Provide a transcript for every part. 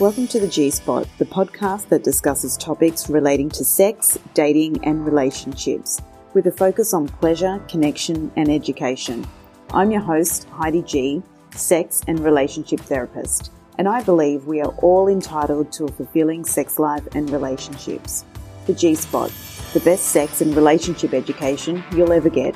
Welcome to the G Spot, the podcast that discusses topics relating to sex, dating, and relationships, with a focus on pleasure, connection, and education. I'm your host, Heidi G, sex and relationship therapist, and I believe we are all entitled to a fulfilling sex life and relationships. The G Spot, the best sex and relationship education you'll ever get.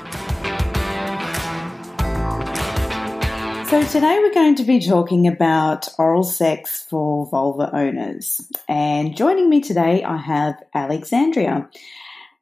So, today we're going to be talking about oral sex for vulva owners. And joining me today, I have Alexandra.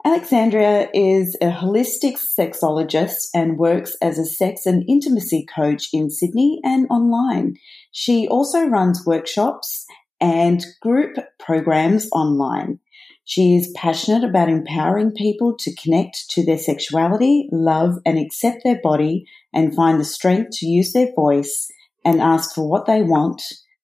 Alexandra is a holistic sexologist and works as a sex and intimacy coach in Sydney and online. She also runs workshops and group programs online. She is passionate about empowering people to connect to their sexuality, love, and accept their body and find the strength to use their voice and ask for what they want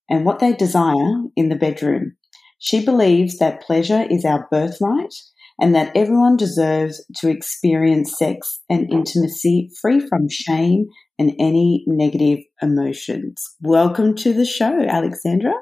and what they desire in the bedroom. She believes that pleasure is our birthright and that everyone deserves to experience sex and intimacy free from shame and any negative emotions. Welcome to the show, Alexandra.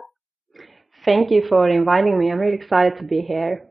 Thank you for inviting me. I'm really excited to be here.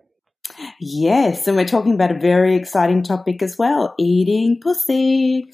Yes, and we're talking about a very exciting topic as well eating pussy.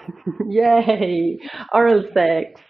Yay! Oral sex.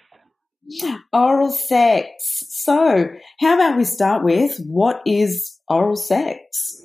Oral sex. So, how about we start with what is oral sex?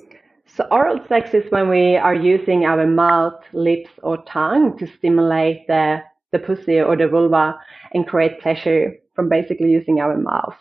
So, oral sex is when we are using our mouth, lips, or tongue to stimulate the, the pussy or the vulva and create pleasure from basically using our mouth.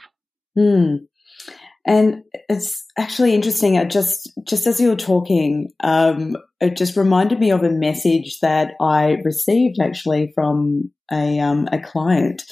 Hmm. And it's actually interesting. I just just as you were talking, um, it just reminded me of a message that I received actually from a um, a client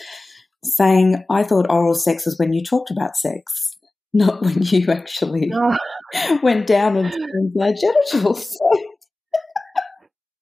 saying, "I thought oral sex was when you talked about sex, not when you actually oh. went down and their genitals."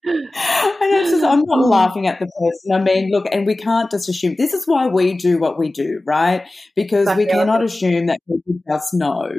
And just, I'm not laughing at the person. I mean, look, and we can't just assume this is why we do what we do, right? Because we cannot assume that people just know.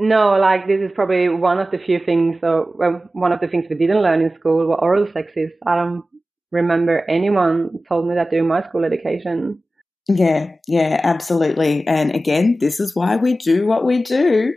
No, like this is probably one of the few things, or well, one of the things we didn't learn in school what oral sex is. I don't remember anyone told me that during my school education. Yeah, yeah, absolutely. And again, this is why we do what we do.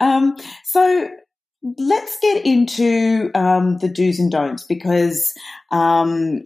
Um, so let's get into um, the do's and don'ts because um,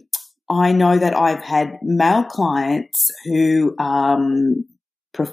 I know that I've had male clients who, um,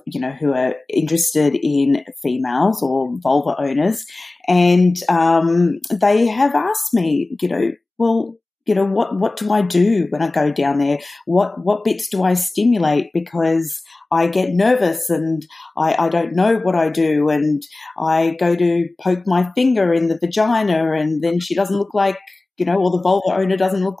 you know, who are interested in females or vulva owners, and um, they have asked me, you know, well, you know what what do I do when I go down there? What what bits do I stimulate because I get nervous and I, I don't know what I do and I go to poke my finger in the vagina and then she doesn't look like you know or the vulva owner doesn't look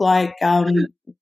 like um,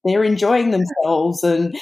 they're enjoying themselves and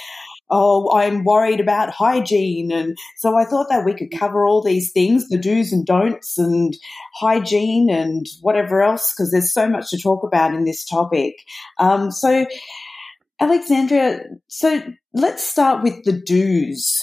oh, I'm worried about hygiene. And so I thought that we could cover all these things, the do's and don'ts and hygiene and whatever else, because there's so much to talk about in this topic. Um, so, Alexandra, so let's start with the do's.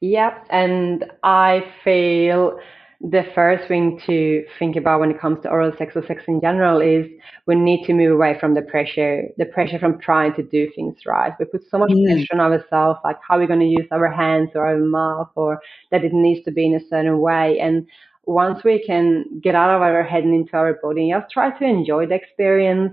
Yep. And I feel the first thing to think about when it comes to oral sex or sex in general is we need to move away from the pressure, the pressure from trying to do things right. We put so much mm. pressure on ourselves, like how we're going to use our hands or our mouth, or that it needs to be in a certain way. And once we can get out of our head and into our body, just try to enjoy the experience.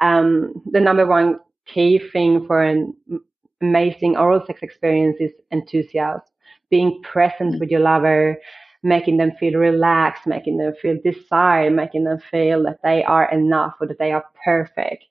Um, the number one key thing for an amazing oral sex experience is enthusiasm, being present with your lover, making them feel relaxed, making them feel desired, making them feel that they are enough or that they are perfect.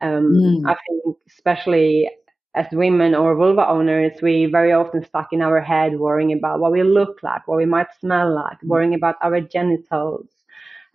Um, mm. I think, especially as women or vulva owners, we very often stuck in our head worrying about what we look like, what we might smell like, mm. worrying about our genitals.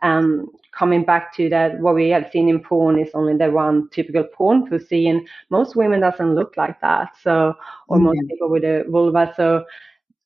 Um, coming back to that, what we have seen in porn is only the one typical porn pussy, and most women doesn't look like that. So, or mm. most people with a vulva. So,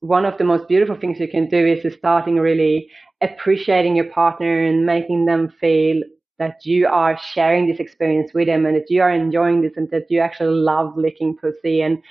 one of the most beautiful things you can do is starting really appreciating your partner and making them feel that you are sharing this experience with them and that you are enjoying this and that you actually love licking pussy and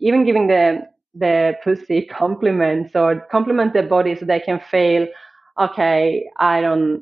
even giving the the pussy compliments or compliment their body so they can feel okay i don't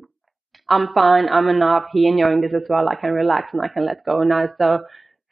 i'm fine i'm enough he enjoying this as well i can relax and i can let go. Now so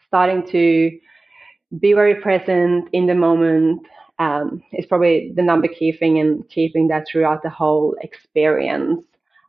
starting to be very present in the moment um, is probably the number key thing in keeping that throughout the whole experience.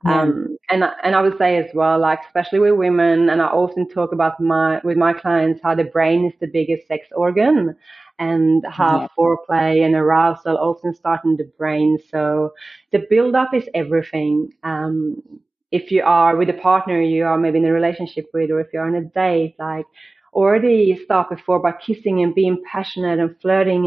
Yeah. Um, and and I would say as well, like especially with women, and I often talk about my with my clients how the brain is the biggest sex organ, and how yeah. foreplay and arousal often start in the brain. So the build up is everything. Um, if you are with a partner you are maybe in a relationship with, or if you're on a date, like already start before by kissing and being passionate and flirting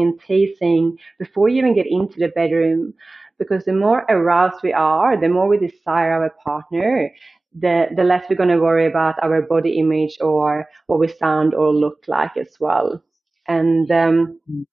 and teasing before you even get into the bedroom. Because the more aroused we are, the more we desire our partner, the, the less we're going to worry about our body image or what we sound or look like as well. And um, mm.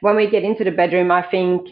when we get into the bedroom, I think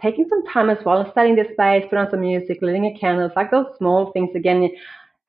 taking some time as well, setting the space, put on some music, lighting a candle, it's like those small things again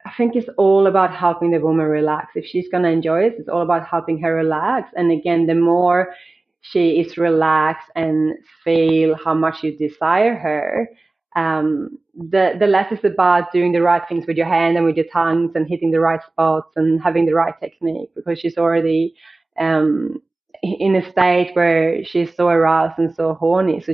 I think it's all about helping the woman relax. If she's going to enjoy it, it's all about helping her relax. And again, the more she is relaxed and feel how much you desire her, um, the the less it's about doing the right things with your hand and with your tongues and hitting the right spots and having the right technique because she's already um, in a state where she's so aroused and so horny, so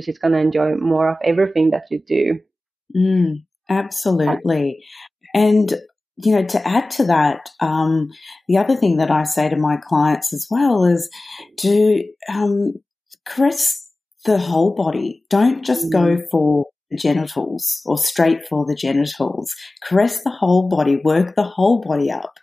she's going to enjoy more of everything that you do. Mm, absolutely. And you know, to add to that, um, the other thing that I say to my clients as well is to um, caress the whole body. Don't just mm. go for the genitals or straight for the genitals. Caress the whole body, work the whole body up.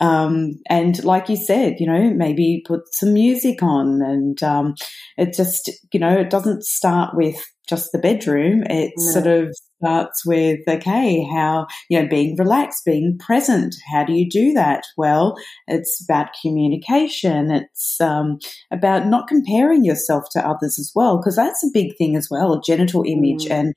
Um, and like you said, you know, maybe put some music on and um, it just, you know, it doesn't start with just the bedroom. It no. sort of starts with, okay, how, you know, being relaxed, being present. How do you do that? Well, it's about communication. It's um, about not comparing yourself to others as well, because that's a big thing as well, a genital image. Mm. And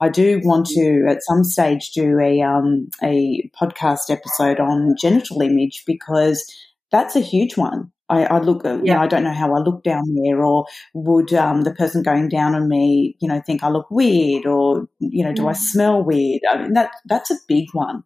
I do want to, at some stage, do a, um, a podcast episode on genital image because that's a huge one. I, I look, yeah. you know, I don't know how I look down there, or would um, the person going down on me, you know, think I look weird, or you know, do mm. I smell weird? I mean, that that's a big one.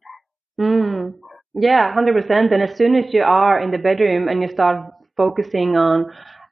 Mm. Yeah, hundred percent. And as soon as you are in the bedroom and you start focusing on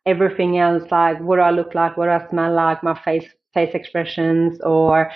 everything else, like what do I look like, what do I smell like, my face face expressions, or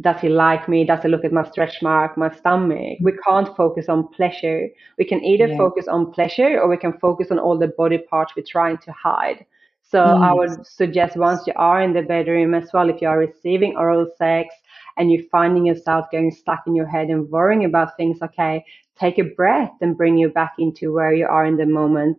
does he like me? Does he look at my stretch mark, my stomach? We can't focus on pleasure. We can either yeah. focus on pleasure or we can focus on all the body parts we're trying to hide. So mm. I would suggest once you are in the bedroom as well, if you are receiving oral sex and you're finding yourself getting stuck in your head and worrying about things, okay, take a breath and bring you back into where you are in the moment.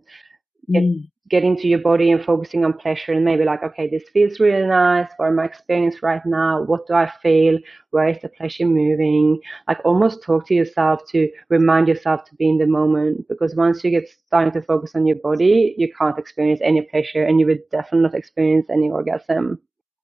Get, mm get into your body and focusing on pleasure and maybe like, okay, this feels really nice. What my experience right now? What do I feel? Where is the pleasure moving? Like almost talk to yourself to remind yourself to be in the moment because once you get starting to focus on your body, you can't experience any pleasure and you would definitely not experience any orgasm.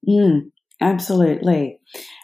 Mm, absolutely.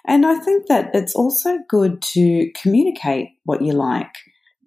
And I think that it's also good to communicate what you like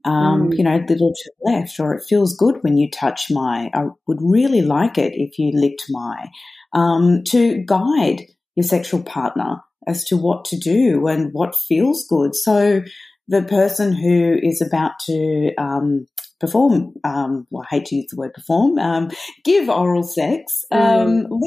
um, mm. you know, little to the left, or it feels good when you touch my. I would really like it if you licked my. Um, to guide your sexual partner as to what to do and what feels good. So the person who is about to um, perform, um, well, I hate to use the word perform, um, give oral sex, mm. um,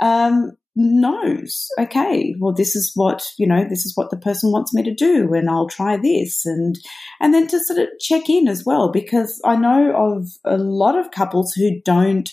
um, knows, okay, well, this is what, you know, this is what the person wants me to do and I'll try this. And, and then to sort of check in as well, because I know of a lot of couples who don't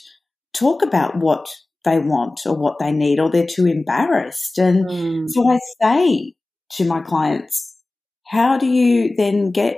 talk about what they want or what they need or they're too embarrassed. And mm. so I say to my clients, how do you then get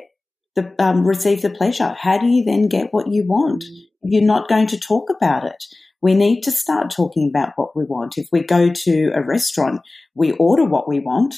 the, um, receive the pleasure? How do you then get what you want? Mm. You're not going to talk about it we need to start talking about what we want. If we go to a restaurant, we order what we want,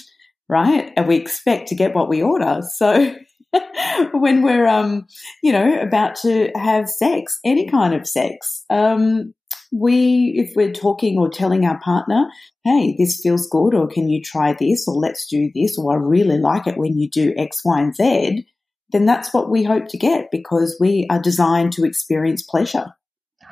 right? And we expect to get what we order. So when we're, um, you know, about to have sex, any kind of sex, um, we, if we're talking or telling our partner, hey, this feels good, or can you try this, or let's do this, or I really like it when you do X, Y, and Z, then that's what we hope to get because we are designed to experience pleasure.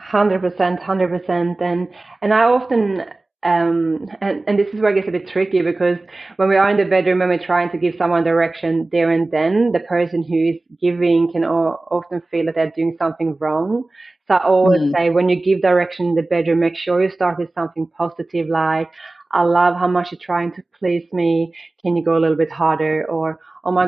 Hundred percent, hundred percent, and and I often um, and, and this is where it gets a bit tricky because when we are in the bedroom and we're trying to give someone direction there and then, the person who is giving can often feel that they're doing something wrong. So I always mm. say when you give direction in the bedroom, make sure you start with something positive like, I love how much you're trying to please me. Can you go a little bit harder? Or, oh my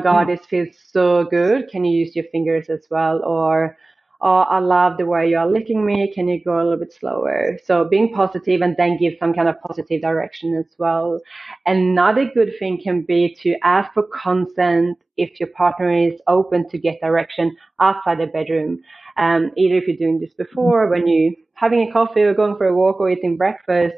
God, this feels so good. Can you use your fingers as well? Or, oh, I love the way you are licking me. Can you go a little bit slower? So being positive and then give some kind of positive direction as well. Another good thing can be to ask for consent if your partner is open to get direction outside the bedroom. Um, either if you're doing this before when you having a coffee or going for a walk or eating breakfast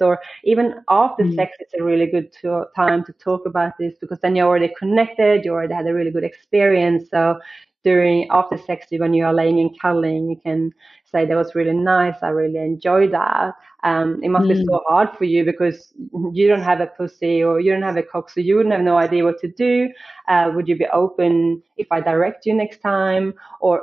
or even after mm. sex it's a really good to- time to talk about this because then you're already connected you already had a really good experience so during after sex when you are laying and cuddling you can say that was really nice i really enjoyed that. Um, it must mm. be so hard for you because you don't have a pussy or you don't have a cock so you wouldn't have no idea what to do. Uh, would you be open if i direct you next time? Or,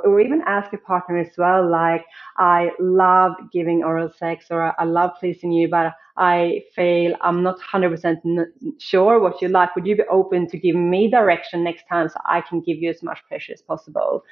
or even ask your partner as well like i love giving oral sex or i love pleasing you but I feel I'm not 100% sure what you like. Would you be open to give me direction next time so I can give you as much pleasure as possible?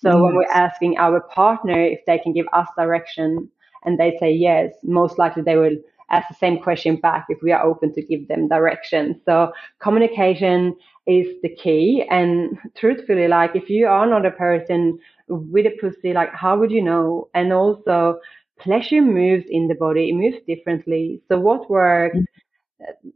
So when we're asking our partner if they can give us direction and they say yes, most likely they will ask the same question back if we are open to give them direction. So communication is the key. And truthfully, like if you are not a person with a pussy, like how would you know? And also pleasure moves in the body, it moves differently. So what worked mm-hmm.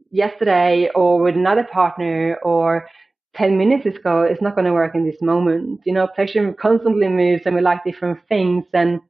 yesterday or with another partner or 10 minutes ago is not going to work in this moment. You know, pleasure constantly moves and we like different things and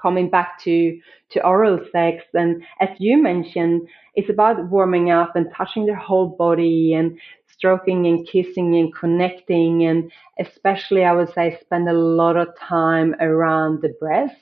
coming back to, to oral sex. And as you mentioned, it's about warming up and touching their whole body and stroking and kissing and connecting. And especially, I would say, spend a lot of time around the breast.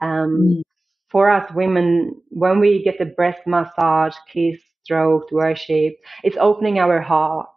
Um, mm for us women, when we get the breast massage, kiss, stroked, worship, it's opening our heart.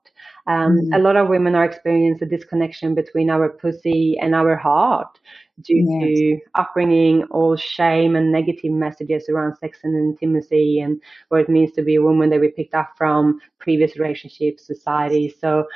Um, mm. A lot of women are experiencing a disconnection between our pussy and our heart due yes. to upbringing, all shame and negative messages around sex and intimacy and what it means to be a woman that we picked up from previous relationships, society. So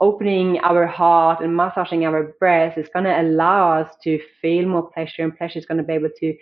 opening our heart and massaging our breast is going to allow us to feel more pleasure and pleasure is going to be able to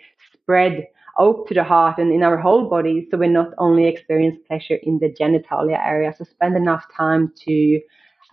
spread out to the heart and in our whole body so we not only experience pleasure in the genitalia area. So spend enough time to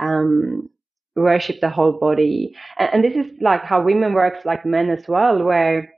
um, worship the whole body. And, and, this is like how women works like men as well where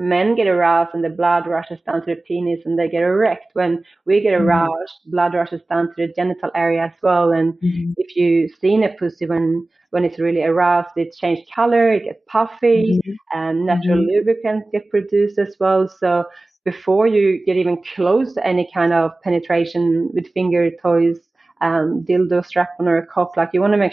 men get aroused and the blood rushes down to the penis and they get erect. When we get mm-hmm. aroused, mm-hmm. blood rushes down to the genital area as well. And mm-hmm. if you've seen a pussy when when it's really aroused, it changes color, it gets puffy, mm-hmm. and natural mm-hmm. lubricants get produced as well. So before you get even close to any kind of penetration with finger toys, um, dildo strap on her cock. Like you want to make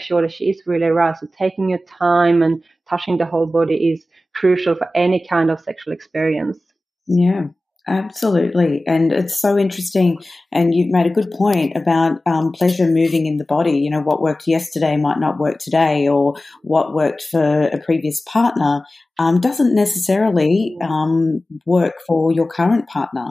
sure that she is really aroused. So taking your time and touching the whole body is crucial for any kind of sexual experience. Yeah. Absolutely. And it's so interesting. And you've made a good point about um, pleasure moving in the body. You know, what worked yesterday might not work today, or what worked for a previous partner um, doesn't necessarily um, work for your current partner.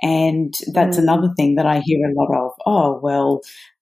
And that's mm. another thing that I hear a lot of. Oh, well,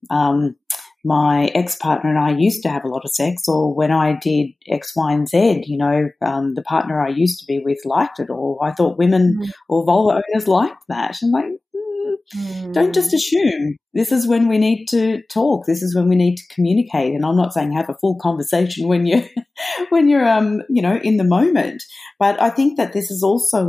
um, my ex partner and I used to have a lot of sex, or when I did X, Y, and Z, you know, um, the partner I used to be with liked it, or I thought women mm. or vulva owners liked that. And like, mm, mm. don't just assume. This is when we need to talk. This is when we need to communicate. And I'm not saying have a full conversation when you when you're um you know in the moment, but I think that this is also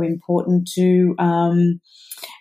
important to um,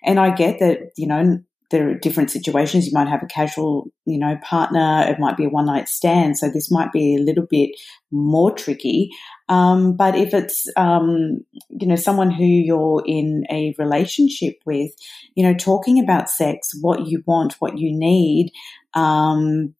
and I get that you know there are different situations. You might have a casual, you know, partner. It might be a one night stand. So this might be a little bit more tricky. Um, but if it's, um, you know, someone who you're in a relationship with, you know, talking about sex, what you want, what you need, um,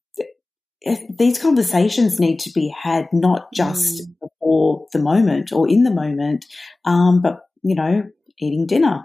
these conversations need to be had not just mm. before the moment or in the moment, um, but, you know, eating dinner,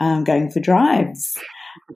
um, going for drives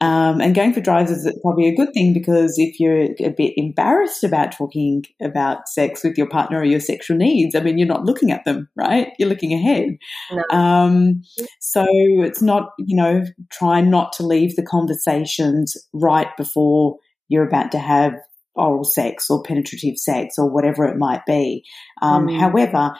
Um, and going for drives is probably a good thing because if you're a bit embarrassed about talking about sex with your partner or your sexual needs, I mean, you're not looking at them, right? You're looking ahead. No. Um, so it's not, you know, try not to leave the conversations right before you're about to have oral sex or penetrative sex or whatever it might be. Um, mm. However,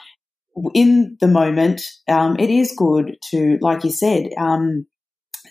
in the moment, um, it is good to, like you said, um,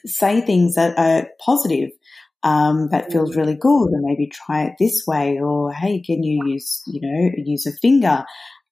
say things that are positive. Um, that feels really good, and maybe try it this way, or hey, can you use, you know, use a finger?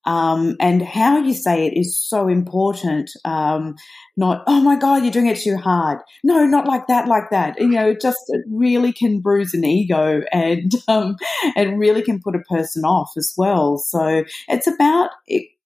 Um, and how you say it is so important. Um, not, oh my God, you're doing it too hard. No, not like that, like that. You know, just it really can bruise an ego and, um, it really can put a person off as well. So it's about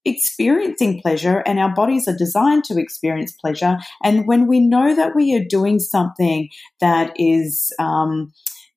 experiencing pleasure and our bodies are designed to experience pleasure. And when we know that we are doing something that is um,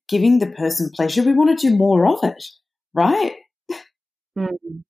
giving the person pleasure, we want to do more of it, right? Mm.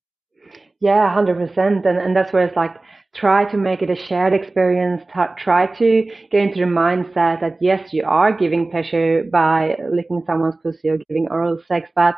Yeah, hundred percent, and and that's where it's like try to make it a shared experience. Try to get into the mindset that yes, you are giving pleasure by licking someone's pussy or giving oral sex, but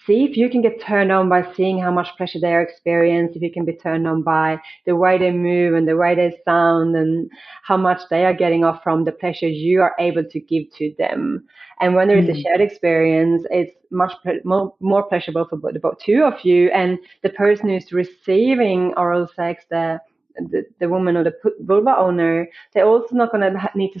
see if you can get turned on by seeing how much pleasure they experience, if you can be turned on by the way they move and the way they sound and how much they are getting off from the pleasure you are able to give to them. And when there is a hmm. shared experience, it's much more, more pleasurable for both, both two of you and the person who's receiving oral sex, the the, the woman or the vulva owner, they're also not going to need to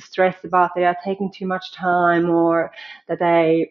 stress about they are taking too much time or that they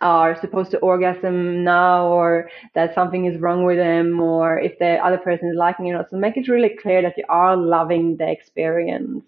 are supposed to orgasm now or that something is wrong with them or if the other person is liking it. or So make it really clear that you are loving the experience.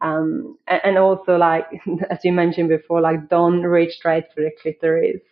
Um, and, and, also like, as you mentioned before, like don't reach straight for the clitoris.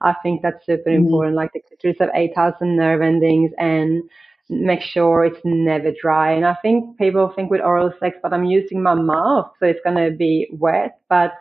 I think that's super mm-hmm. important. Like the clitoris have 8,000 nerve endings and make sure it's never dry. And I think people think with oral sex, but I'm using my mouth, so it's going to be wet. But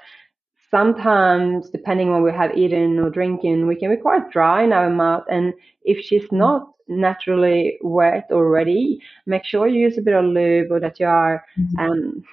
sometimes, depending on what we have eaten or drinking, we can be quite dry in our mouth. And if she's mm. not naturally wet already, make sure you use a bit of lube or that you are. Mm-hmm. Um,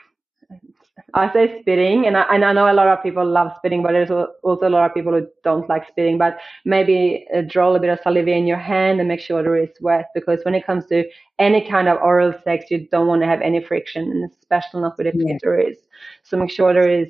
I say spitting, and I, and I know a lot of people love spitting, but there's also a lot of people who don't like spitting. But maybe uh, draw a bit of saliva in your hand and make sure there is wet, because when it comes to any kind of oral sex, you don't want to have any friction, especially not with the clitoris. So make sure there is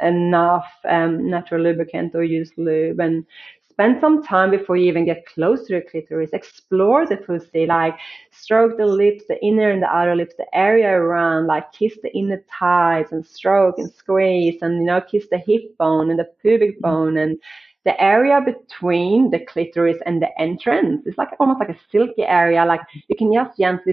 enough um, natural lubricant or use lube and spend some time before you even get close to the clitoris. Explore the pussy, like stroke the lips, the inner and the outer lips, the area around, like kiss the inner thighs and stroke and squeeze and, you know, kiss the hip bone and the pubic mm-hmm. bone and the area between the clitoris and the entrance is like almost like a silky area. Like you can just gently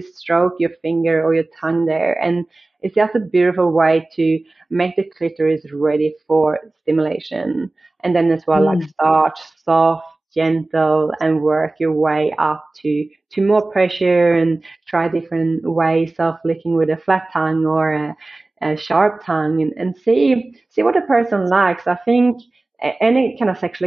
stroke your finger or your tongue there. And it's just a beautiful way to make the clitoris ready for stimulation. And then as well, mm. like start soft, gentle, and work your way up to to more pressure and try different ways of licking with a flat tongue or a, a sharp tongue and, and see see what the person likes. I think any kind of sexual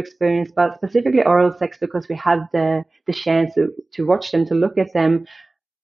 experience, but specifically oral sex, because we have the the chance to, to watch them, to look at them,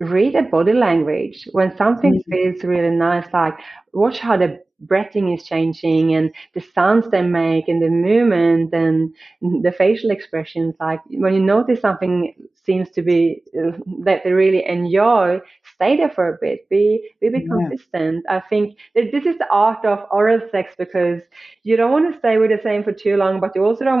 read a body language when something mm-hmm. feels really nice like watch how the breathing is changing and the sounds they make and the movement and the facial expressions like when you notice something seems to be uh, that they really enjoy stay there for a bit be be, be yeah. consistent i think that this is the art of oral sex because you don't want to stay with the same for too long but you also don't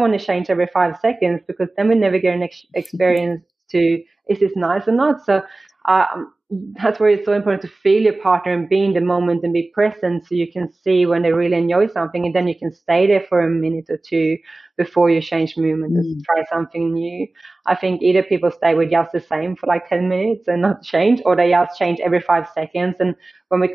want to change every five seconds because then we never get an ex- experience to is this nice or not so um, that's where it's so important to feel your partner and be in the moment and be present so you can see when they really enjoy something and then you can stay there for a minute or two before you change movement mm. and try something new. I think either people stay with just the same for like 10 minutes and not change or they just change every five seconds. And when we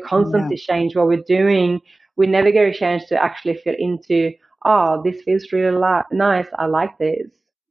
constantly yeah. change what we're doing, we never get a chance to actually feel into, oh, this feels really li- nice. I like this.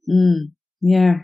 Mm. Yeah.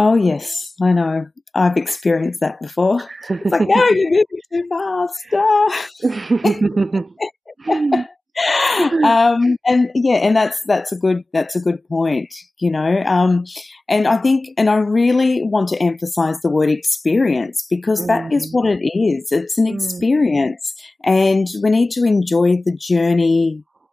Oh, yes, I know. I've experienced that before. It's like, no, you're moving too fast. um, and yeah, and that's that's a good that's a good point, you know. Um, and I think, and I really want to emphasize the word experience because mm. that is mm. what it is. It's an mm. experience, and we need to enjoy the journey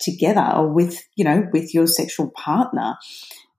together or with you know with your sexual partner.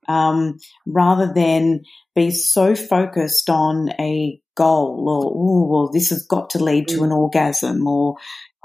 Um, rather than be so focused on a goal or, oh, well, this has got to lead to mm. an orgasm or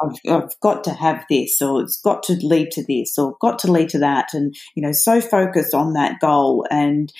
I've, I've, got to have this or it's got to lead to this or got to lead to that. And, you know, so focused on that goal. And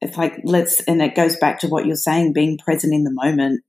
it's like, let's, and it goes back to what you're saying, being present in the moment,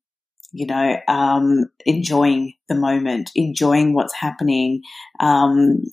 you know, um, enjoying the moment, enjoying what's happening, um,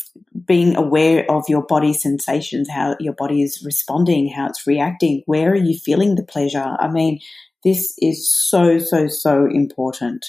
being aware of your body sensations, how your body is responding, how it's reacting, where are you feeling the pleasure? I mean, this is so, so, so important.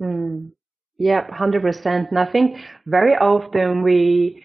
Mm. Yeah, hundred percent. And I think very often we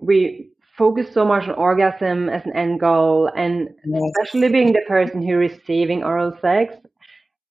we focus so much on orgasm as an end goal, and yes. especially being the person who receiving oral sex.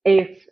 If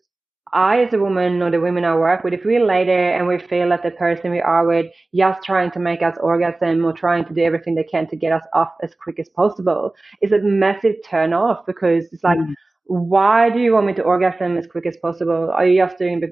I, as a woman, or the women I work with, if we lay there and we feel that the person we are with just trying to make us orgasm or trying to do everything they can to get us off as quick as possible, is a massive turn off because it's like, mm. why do you want me to orgasm as quick as possible? Are you just doing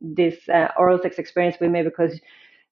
this uh, oral sex experience with me because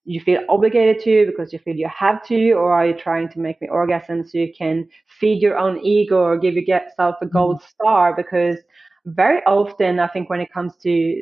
you feel obligated to, because you feel you have to, or are you trying to make me orgasm so you can feed your own ego or give yourself a gold mm. star? Because very often, I think when it comes to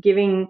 giving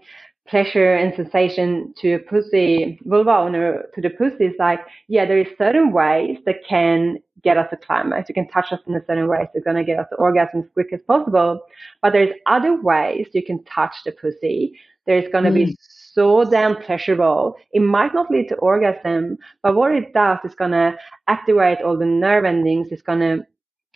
pleasure and sensation to a pussy, vulva owner to the pussy is like, yeah, there is certain ways that can get us a climax. You can touch us in a certain way, so going to get us the orgasm as quick as possible. But there's other ways you can touch the pussy. There's going to mm. be so damn pleasurable. It might not lead to orgasm, but what it does is going to activate all the nerve endings. It's going to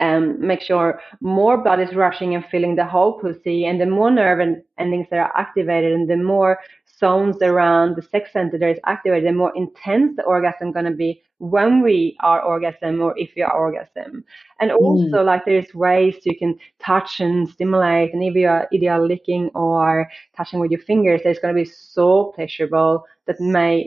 um, make sure more blood is rushing and filling the whole pussy, and the more nerve endings that are activated, and the more zones around the sex center that is activated, the more intense the orgasm going to be when we are orgasm or if we are orgasm. And mm. also, mm. like there's ways you can touch and stimulate, and if you are either licking or touching with your fingers, it's going to be so pleasurable that may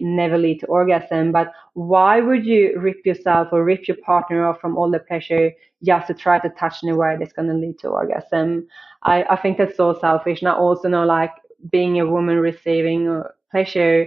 never lead to orgasm. But why would you rip yourself or rip your partner off from all the pleasure just to try to touch in a way that's going to lead to orgasm? I, I think that's so selfish. And I also know like being a woman receiving pleasure,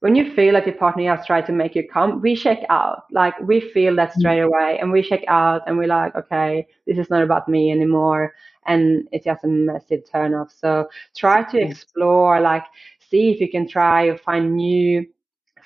when you feel like your partner has tried to make you come, we check out. Like we feel that mm. straight away and we check out and we're like, okay, this is not about me anymore. And it's just a massive turn off. So try to explore, like see if you can try or find new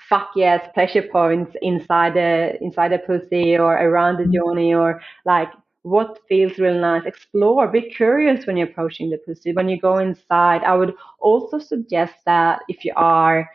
fuck yes pleasure points inside the inside the pussy or around the mm. johnny or like what feels really nice. Explore, be curious when you're approaching the pussy. When you go inside, I would also suggest that if you are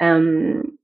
um,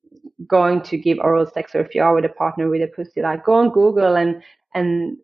going to give oral sex or if you are with a partner with a pussy, like go on Google and and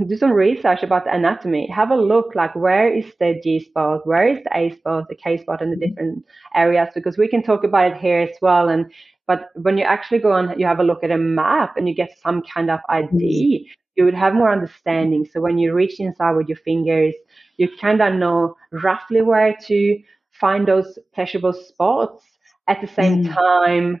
do some research about the anatomy. Have a look, like where is the G spot, where is the A spot, the K spot, and the mm-hmm. different areas, because we can talk about it here as well. And but when you actually go on, you have a look at a map and you get some kind of ID. Mm-hmm you would have more understanding. So when you reach inside with your fingers, you kind of know roughly where to find those pleasurable spots. At the same mm. time,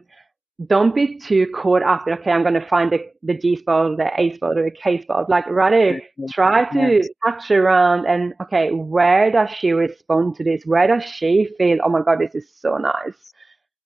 don't be too caught up in, okay, I'm going to find the, the G spot, the A spot, or the K spot. Like, rather try to touch around and, okay, where does she respond to this? Where does she feel, oh my God, this is so nice?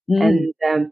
Mm. And um,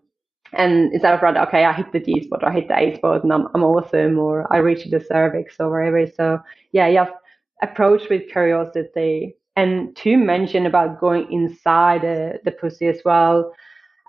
and instead of rather, okay, I hit the G spot or I hit the A spot and I'm, I'm awesome or I reach the cervix or wherever. So yeah, just approach with curiosity. And to mention about going inside the, the pussy as well,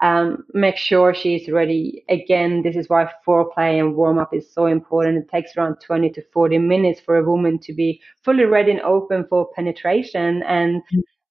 um, make sure she's ready. Again, this is why foreplay and warm up is so important. It takes around 20 to 40 minutes for a woman to be fully ready and open for penetration. And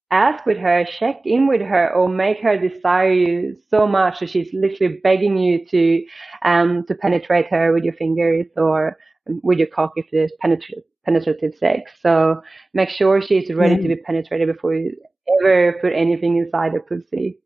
ask with her, check in with her, or make her desire you so much that she's literally begging you to um, to penetrate her with your fingers or with your cock if there's penetrative penetrative sex. So make sure she's ready mm. to be penetrated before you ever put anything inside her pussy.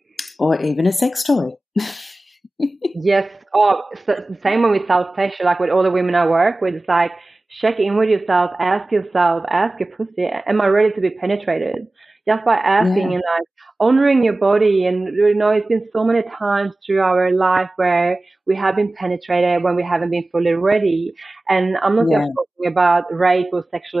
Or even a sex toy. yes. Oh, so same one with self pleasure. Like with all the women I work with, it's like check in with yourself, ask yourself, ask your pussy, am I ready to be penetrated? just by asking yeah. and like honoring your body. And you know, it's been so many times through our life where we have been penetrated when we haven't been fully ready. And I'm not yeah. just talking about rape or sexual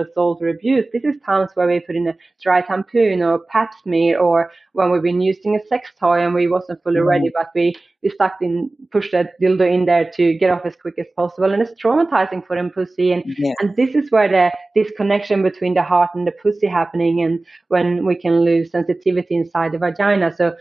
assault or abuse. This is times where we put in a dry tampon or pap smear or when we've been using a sex toy and we wasn't fully mm. ready, but we, we stuck in, pushed that dildo in there to get off as quick as possible. And it's traumatizing for them pussy. And, yeah. and this is where the disconnection between the heart and the pussy happening and when we can lose sensitivity inside the vagina. So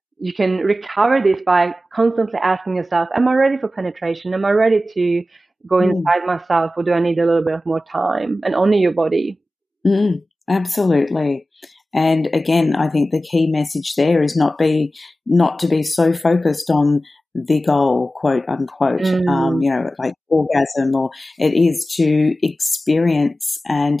you can recover this by constantly asking yourself, am I ready for penetration? Am I ready to go mm. inside mm. myself or do I need a little bit of more time and honor your body? Mm, absolutely. And again, I think the key message there is not be not to be so focused on the goal, quote unquote, um, mm. um, you know, like orgasm, or it is to experience and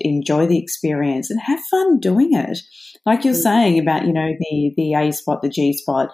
enjoy the experience and have fun doing it. Like you're mm. saying about, you know, the the A spot, the G spot.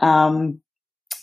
Um,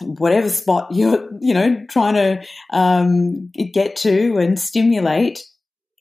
whatever spot you're, you know, trying to um, get to and stimulate,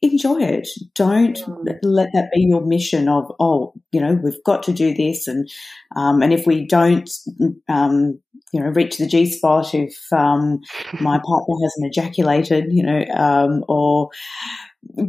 enjoy it. Don't let that be your mission of, oh, you know, we've got to do this. And, um, and if we don't, um, you know, reach the G spot, if, um, my partner hasn't ejaculated, you know, um, or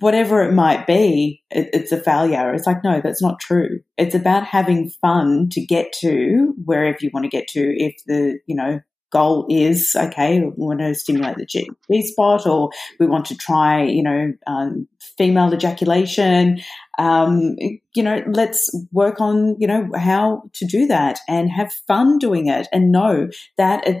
whatever it might be, it, it's a failure. It's like, no, that's not true. It's about having fun to get to wherever you want to get to. If the, you know, goal is okay, we want to stimulate the G, G spot, or we want to try, you know, um, female ejaculation. Um, you know, let's work on, you know, how to do that and have fun doing it and know that it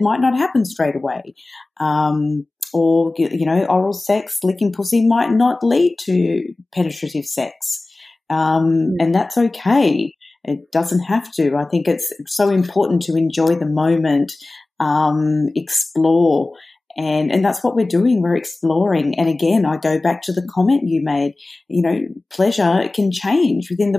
might not happen straight away. Um, or, you know, oral sex, licking pussy might not lead to penetrative sex. Um, and that's okay. It doesn't have to. I think it's so important to enjoy the moment um, explore. And, and that's what we're doing. We're exploring. And again, I go back to the comment you made. You know, pleasure can change within the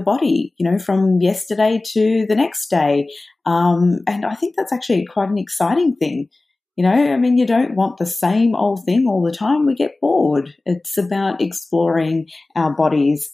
body, you know, from yesterday to the next day. Um, and I think that's actually quite an exciting thing. You know, I mean, you don't want the same old thing all the time. We get bored. It's about exploring our bodies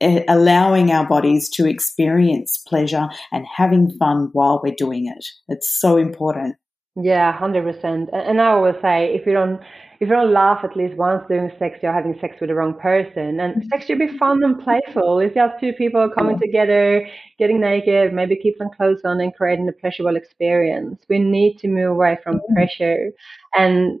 allowing our bodies to experience pleasure and having fun while we're doing it. It's so important. Yeah, hundred percent. And I always say, if you don't, if you don't laugh at least once doing sex, you're having sex with the wrong person. And mm-hmm. sex should be fun and playful. It's just two people coming together, getting naked, maybe keep some clothes on, and creating a pleasurable experience. We need to move away from mm-hmm. pressure. And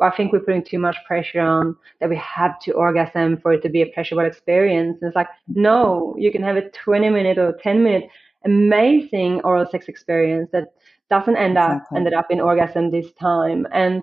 I think we're putting too much pressure on that we have to orgasm for it to be a pleasurable experience. And it's like, mm-hmm. no, you can have a 20 minute or 10 minute amazing oral sex experience that doesn't end exactly. up ended up in orgasm this time. And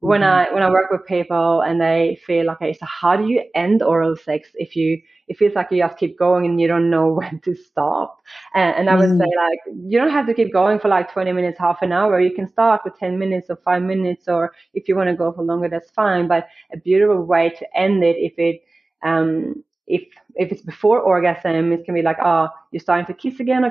when mm-hmm. I when I work with people and they feel like, okay, so how do you end oral sex if you it feels like you just keep going and you don't know when to stop. And, and I would mm. say like you don't have to keep going for like 20 minutes, half an hour. You can start with 10 minutes or five minutes, or if you want to go for longer, that's fine. But a beautiful way to end it if it um if if it's before orgasm, it can be like, oh, you're starting to kiss again, or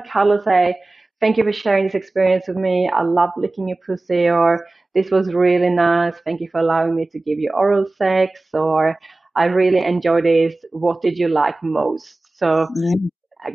cuddle, say, thank you for sharing this experience with me. I love licking your pussy, or this was really nice. Thank you for allowing me to give you oral sex, or I really enjoyed this. What did you like most? So mm.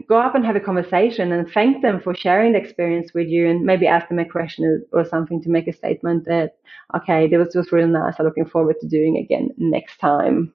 go up and have a conversation and thank them for sharing the experience with you, and maybe ask them a question or something to make a statement that, okay, this was just really nice. I'm looking forward to doing again next time.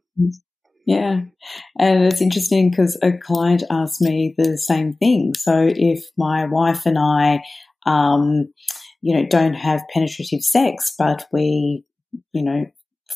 Yeah. And it's interesting because a client asked me the same thing. So if my wife and I, um, you know, don't have penetrative sex, but we, you know,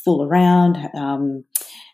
fool around, um,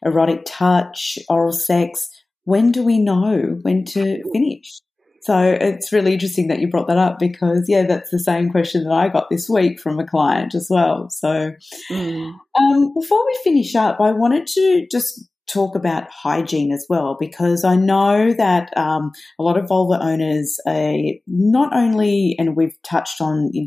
erotic touch, oral sex, when do we know when to finish? So it's really interesting that you brought that up because, yeah, that's the same question that I got this week from a client as well. So mm. um, before we finish up, I wanted to just talk about hygiene as well, because I know that um, a lot of vulva owners are not only, and we've touched on in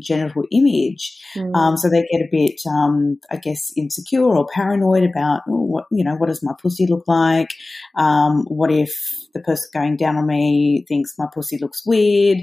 genital image, mm. um, so they get a bit, um, I guess, insecure or paranoid about oh, what you know, what does my pussy look like? Um, what if the person going down on me thinks my pussy looks weird?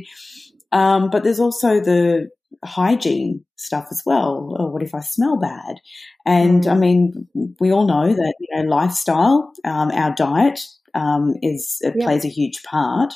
Um, but there's also the hygiene stuff as well. Or what if I smell bad? And I mean, we all know that you know lifestyle, um, our diet um, is it plays a huge part.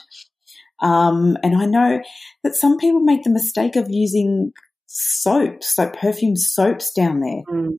Um, and I know that some people make the mistake of using soaps, like perfume soaps down there. Mm.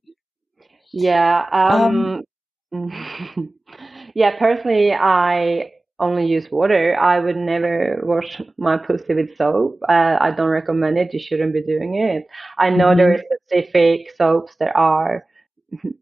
Yeah. Um, um, yeah, personally, I only use water. I would never wash my pussy with soap. Uh, I don't recommend it. You shouldn't be doing it. I know mm-hmm. there are specific soaps that are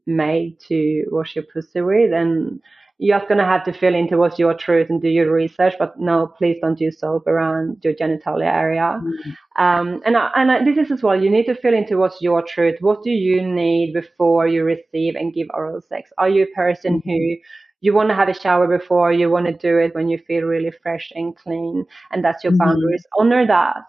made to wash your pussy with, and you're just gonna have to fill into what's your truth and do your research. But no, please don't use soap around your genitalia area. Mm-hmm. Um, and I, and I, this is as well. You need to fill into what's your truth. What do you need before you receive and give oral sex? Are you a person mm-hmm. who you want to have a shower before you want to do it when you feel really fresh and clean and that's your mm-hmm. boundaries honor that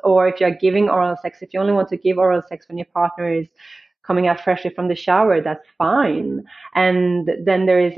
or if you're giving oral sex if you only want to give oral sex when your partner is coming out freshly from the shower, that's fine. And then there is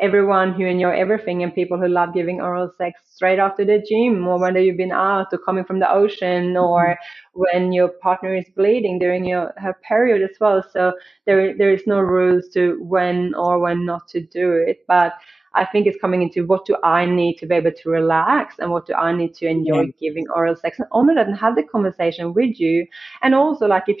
everyone who enjoy everything and people who love giving oral sex straight after the gym or whether you've been out or coming from the ocean or mm-hmm. when your partner is bleeding during your her period as well. So there there is no rules to when or when not to do it. But I think it's coming into what do I need to be able to relax and what do I need to enjoy yeah. giving oral sex and honor that and have the conversation with you. And also like if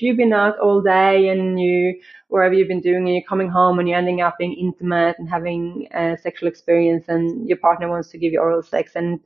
you've been out all day and you wherever you've been doing and you're coming home and you're ending up being intimate and having a sexual experience and your partner wants to give you oral sex and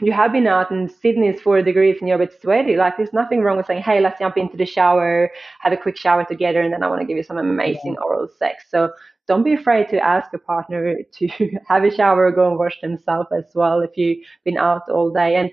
you have been out and Sydney is 40 degrees and you're a bit sweaty. Like there's nothing wrong with saying, hey, let's jump into the shower, have a quick shower together, and then I want to give you some amazing yeah. oral sex. So don't be afraid to ask a partner to have a shower or go and wash themselves as well if you've been out all day. And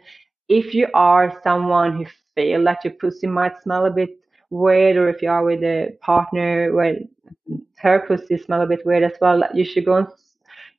if you are someone who feel like your pussy might smell a bit weird, or if you are with a partner where her pussy smell a bit weird as well, you should go and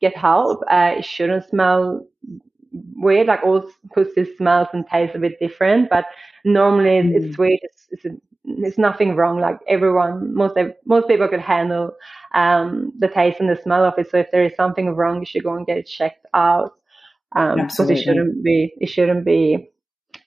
get help. Uh, it shouldn't smell weird. Like all pussy smells and tastes a bit different, but normally mm. it's sweet. It's, it's a there's nothing wrong. Like everyone, most most people could handle um, the taste and the smell of it. So if there is something wrong, you should go and get it checked out. Um, because it shouldn't be it shouldn't be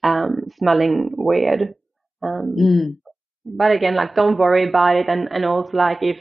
um, smelling weird. Um, mm. But again, like don't worry about it, and and also like if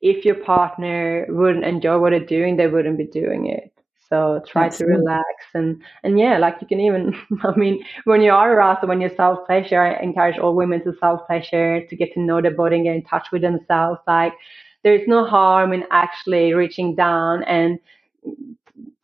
if your partner wouldn't enjoy what they're doing, they wouldn't be doing it. So try to relax and and yeah, like you can even I mean when you are aroused when you self pleasure, I encourage all women to self pleasure to get to know their body and get in touch with themselves. Like there is no harm in actually reaching down and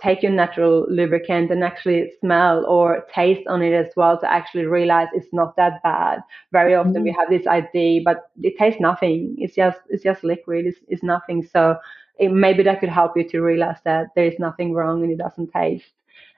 take your natural lubricant and actually smell or taste on it as well to actually realize it's not that bad. Very often mm-hmm. we have this idea, but it tastes nothing. It's just it's just liquid. It's, it's nothing. So it, maybe that could help you to realize that there is nothing wrong and it doesn't taste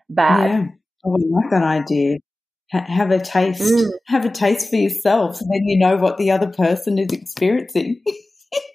bad. Yeah, oh, I like that idea. have a taste, mm. have a taste for yourself, so then you know what the other person is experiencing.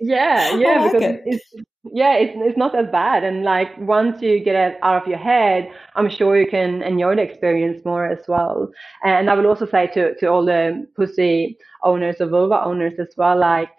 yeah, yeah, like because it. it's yeah, it's it's not as bad, and like once you get it out of your head, I'm sure you can enjoy the experience more as well. And I will also say to to all the pussy owners or vulva owners as well, like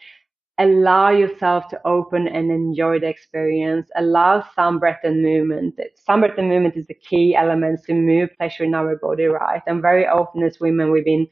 allow yourself to open and enjoy the experience. Allow some breath and movement. Some breath and movement is the key element to move pleasure in our body, right? And very often as women, we've been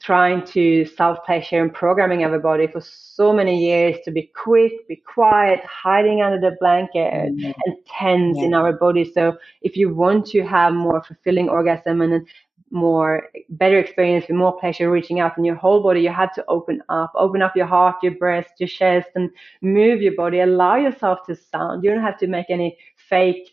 trying to self pleasure and programming our body for so many years to be quick, be quiet, hiding under the blanket mm-hmm. and tense yeah. in our body. So if you want to have more fulfilling orgasm and more better experience with more pleasure reaching out in your whole body. You had to open up open up your heart your breast your chest and move your body. Allow yourself to sound. You don't have to make any fake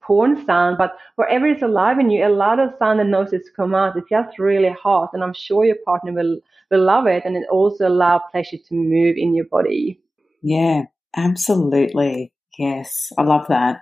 porn sound but wherever it's alive in you allow the sound and noises to come out. It's just really hot and i'm sure your partner will will love it and it also allow pleasure to move in your body. Yeah absolutely. Yes i love that.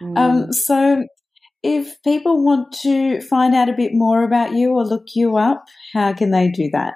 Um, mm. um, so if people want to find out a bit more about you or look you up, how can they do that?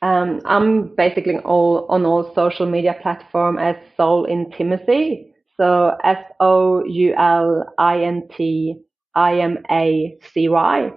Um, I'm basically all on all social media platform as Soul Intimacy. So S O U L I N T I M A C Y.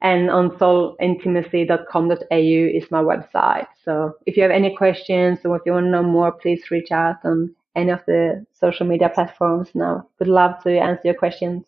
And on soulintimacy.com.au is my website. So if you have any questions or if you want to know more, please reach out on any of the social media platforms now. Would love to answer your questions.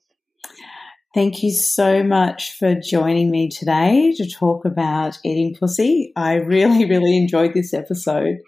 Thank you so much for joining me today to talk about eating pussy. I really, really enjoyed this episode.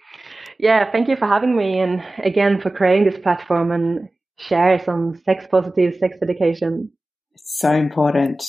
Yeah, thank you for having me and again for creating this platform and share some sex positive sex education. It's so important.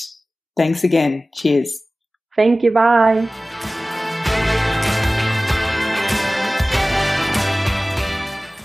Thanks again. Cheers. Thank you. Bye.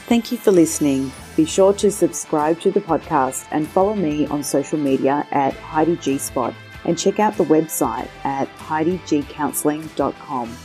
Thank you for listening. Be sure to subscribe to the podcast and follow me on social media at Heidi G Spot and check out the website at HeidiGCounseling.com.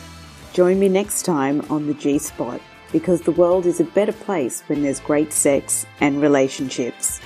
Join me next time on the G Spot because the world is a better place when there's great sex and relationships.